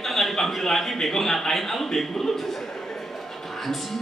kita nggak dipanggil lagi, bego ngatain, ah lu bego lu. Apaan sih?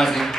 Amén.